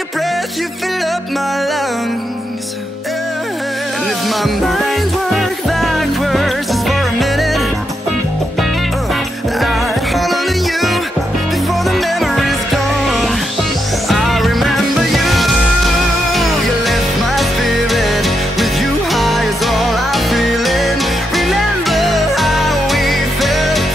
your breath, you fill up my lungs. Yeah. And if my mind's